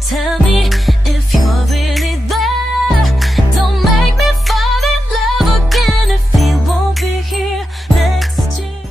tell me if you're really there.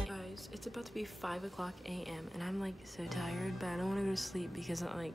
Guys, it's about to be 5 o'clock a.m. and I'm like so tired, but I don't want to go to sleep because I'm like,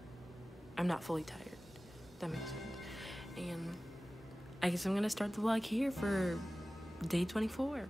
I'm not fully tired. That makes sense. And I guess I'm gonna start the vlog here for day 24.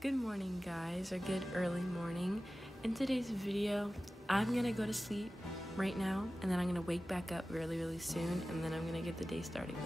Good morning, guys, or good early morning. In today's video, I'm gonna go to sleep right now and then I'm gonna wake back up really, really soon and then I'm gonna get the day started.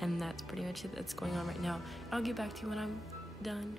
And that's pretty much it that's going on right now. I'll get back to you when I'm done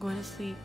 going to sleep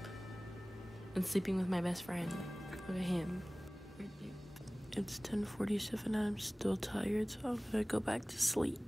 and sleeping with my best friend. Look at him. It's 10:47 and I'm still tired, so I'm gonna go back to sleep.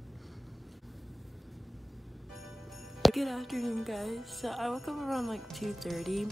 Good afternoon, guys. So I woke up around like 2:30,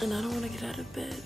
and I don't want to get out of bed.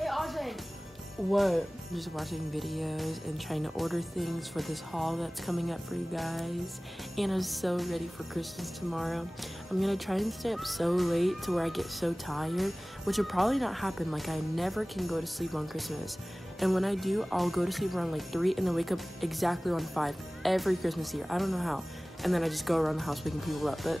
What? Just watching videos and trying to order things for this haul that's coming up for you guys. And I'm so ready for Christmas tomorrow. I'm gonna try and stay up so late to where I get so tired, which will probably not happen. Like, I never can go to sleep on Christmas. And when I do, I'll go to sleep around like 3 and then wake up exactly on 5 every Christmas year. I don't know how. And then I just go around the house waking people up. But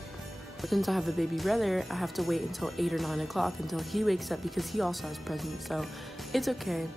since I have a baby brother, I have to wait until 8 or 9 o'clock until he wakes up because he also has presents. So it's okay.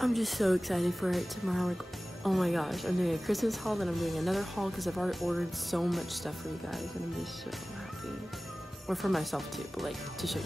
I'm just so excited for it tomorrow. Like, oh my gosh, I'm doing a Christmas haul, then I'm doing another haul because I've already ordered so much stuff for you guys, and I'm just so happy. Or for myself too, but like to show you.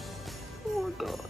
Oh my gosh.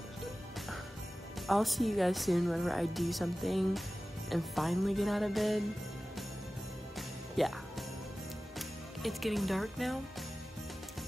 I'll see you guys soon whenever I do something and finally get out of bed. Yeah. It's getting dark now,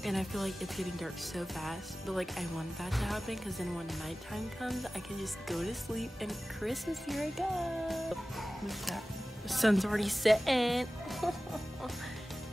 and I feel like it's getting dark so fast, but like I want that to happen because then when nighttime comes, I can just go to sleep and Christmas here I go. What's that? The sun's already setting,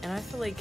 and I feel like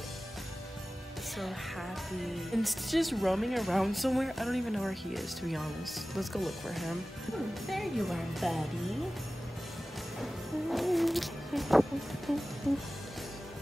so happy. And it's just roaming around somewhere. I don't even know where he is, to be honest. Let's go look for him. Hmm, there you are, buddy.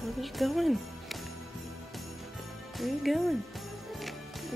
Where are you going? Where are you going?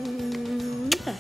Mm.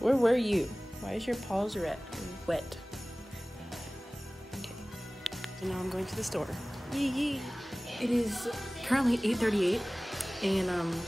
Where were you? Why is your paws red, wet? Okay. So now I'm going to the store. Yee yee. It is currently 8.38 and um,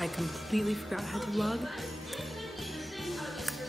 I completely forgot how to vlog.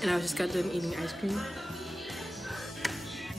And I just got done eating ice cream.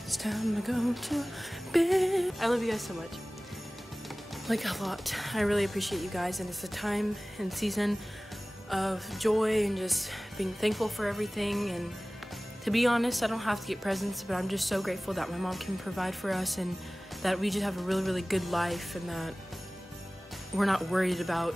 It's time to go to bed. I love you guys so much like a lot. I really appreciate you guys, and it's a time and season of joy and just being thankful for everything. And to be honest, I don't have to get presents, but I'm just so grateful that my mom can provide for us and that we just have a really, really good life and that we're not worried about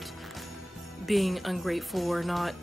being ungrateful or not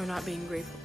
or not being grateful.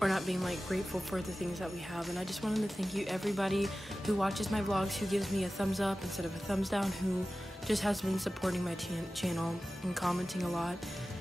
Or not being like grateful for the things that we have. And i just wanted to thank you everybody who watches my vlogs who gives me a thumbs up instead of a thumbs down who just has been supporting my chan channel and commenting a lot.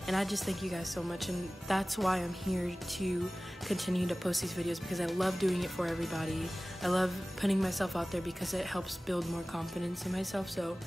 And i just thank you guys so much and that's why i'm here to continue to post these videos because i love doing it for everybody. I love putting myself out there because it helps build more confidence in myself. So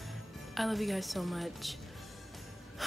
i love you guys so much.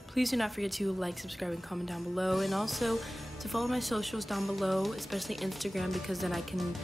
Please do not forget to like subscribe and comment down below. And also to follow my socials down below, especially Instagram, because then I can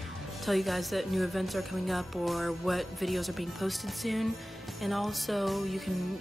tell you guys that new events are coming up or what videos are being posted soon. And also, you can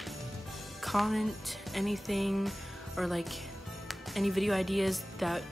comment anything or like any video ideas that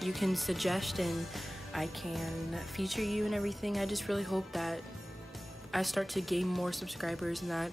you can suggest and I can feature you and everything. I just really hope that I start to gain more subscribers and that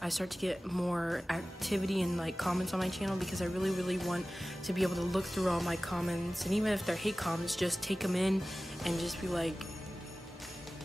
I start to get more activity and like comments on my channel because I really really want to be able to look through all my comments and even if they're hate comments just take them in and just be like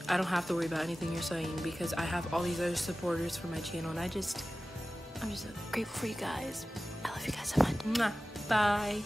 I don't have to worry about anything you're saying because I have all these other supporters for my channel and I just I'm just grateful for you guys. I love you guys so much. Mwah. Bye.